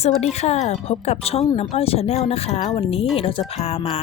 สวัสดีค่ะ พบกับช่องน้ำอ้อยชาแนลนะคะ วันนี้เราจะพามา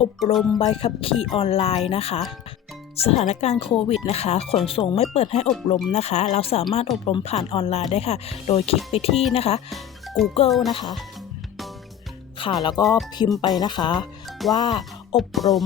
อบรมใบขับขี่ออนไลน์นะคะ สถานการณ์โควิดนะคะ ขนส่งไม่เปิดให้อบรมนะคะ เราสามารถอบรมผ่านออนไลน์ได้ค่ะ โดยคลิกไปที่นะคะ Google นะคะ ค่ะแล้วก็พิมพ์ไปนะคะว่าอบรม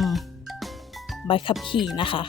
ใบขับขี่นะคะ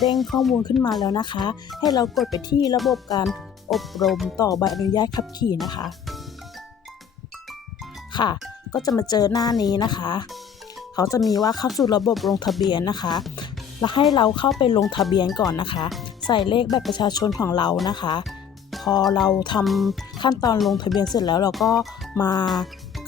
เด้งข้อมูลขึ้นมาแล้วนะคะ ให้เรากดไปที่ระบบการอบรมต่อใบอนุญาตขับขี่นะคะ ค่ะ ก็จะมาเจอหน้านี้นะคะ เขาจะมีว่าเข้าสู่ระบบลงทะเบียนนะคะ แล้วให้เราเข้าไปลงทะเบียนก่อนนะคะ ใส่เลขบัตรประชาชนของเรานะคะ พอเราทำขั้นตอนลงทะเบียนเสร็จแล้วเราก็มา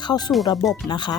เข้าสู่ระบบนะคะ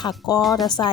ค่ะก็จะใส่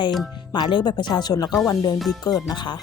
หมายเลขบัตรประชาชนแล้วก็วันเดือนปีเกิดนะคะ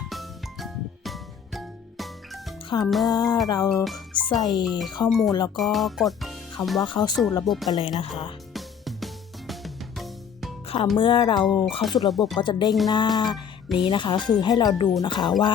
ค่ะเมื่อเราใส่ข้อมูลแล้วก็กดคำว่าเข้าสู่ระบบไปเลยนะคะ ค่ะเมื่อเราเข้าสู่ระบบก็จะเด้งหน้านี้นะคะคือให้เราดูนะคะว่า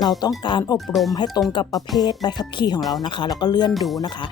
เราต้องการอบรมให้ตรงกับประเภทใบขับขี่ของเรานะคะ แล้วก็เลื่อนดูนะคะ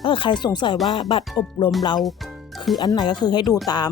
ถ้าเกิดใครสงสัยว่าบัตรอบรมเราคืออันไหนก็คือให้ดูตาม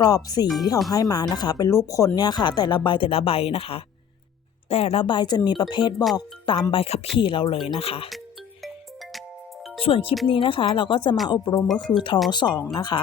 กรอบสีที่เขาให้มานะคะ เป็นรูปคนเนี่ยค่ะ แต่ละใบแต่ละใบนะคะ แต่ละใบจะมีประเภทบอกตามใบขับขี่เราเลยนะคะ ส่วนคลิปนี้นะคะ เราก็จะมาอบรมก็คือทอสองนะคะ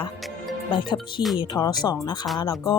ใบขับขี่ทอสองนะคะ แล้วก็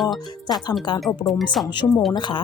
จะทำการอบรม 2 ชั่วโมงนะคะ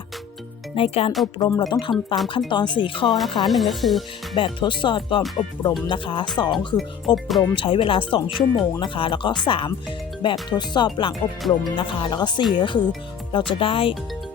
ในการอบรมเราต้องทำตามขั้นตอน 4 ข้อนะคะหนึ่งก็คือแบบทดสอบก่อนอบรมนะคะ 2 คืออบรมใช้เวลา 2 ชั่วโมงนะคะ แล้วก็ 3 แบบทดสอบหลังอบรมนะคะ แล้วก็ 4 ก็คือเราจะได้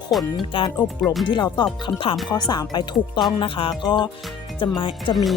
ผลการอบรมที่เราตอบคำถามข้อ 3 ไปถูกต้องนะคะ ก็จะมาจะมี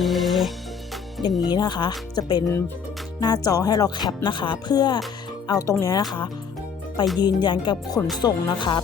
อย่างนี้นะคะ จะเป็นหน้าจอให้เราแคปนะคะ เพื่อ เอาตรงนี้นะคะ ไปยืนยันกับขนส่งนะคะ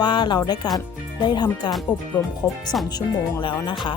ว่าเราได้การได้ทำการอบรมครบ 2 ชั่วโมงแล้วนะคะ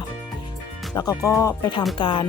แล้วก็ก็ไปทำการ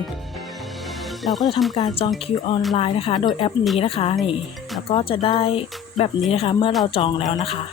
เราก็จะทำการจองคิวออนไลน์นะคะ โดยแอปนี้นะคะนี่แล้วก็จะได้แบบนี้นะคะเมื่อเราจองแล้วนะคะ